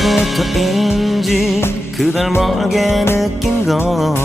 언제부터인지 그댈 멀게 느낀 건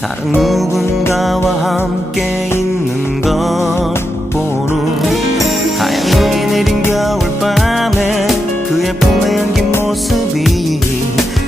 다른 누군가와 함께 있는 걸 보루 하얀 눈이 내린 겨울밤에 그의 품에 안긴 모습이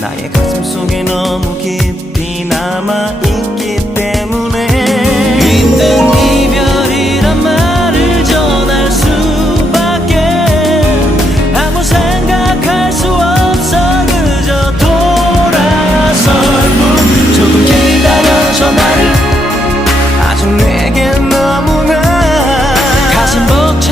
나의 가슴 속에 너무 깊이 남아있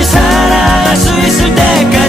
다시 살아갈 수 있을 때까지.